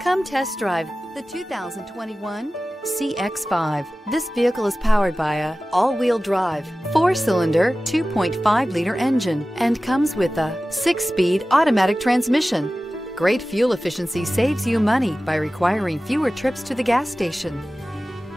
Come test drive the 2021 CX-5. This vehicle is powered by a all-wheel drive, four-cylinder, 2.5-liter engine and comes with a six-speed automatic transmission. Great fuel efficiency saves you money by requiring fewer trips to the gas station.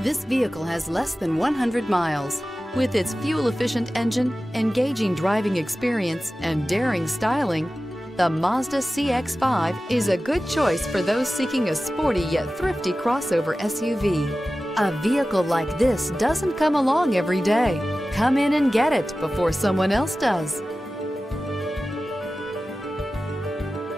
This vehicle has less than 100 miles. With its fuel-efficient engine, engaging driving experience, and daring styling, the Mazda CX-5 is a good choice for those seeking a sporty yet thrifty crossover SUV. A vehicle like this doesn't come along every day. Come in and get it before someone else does.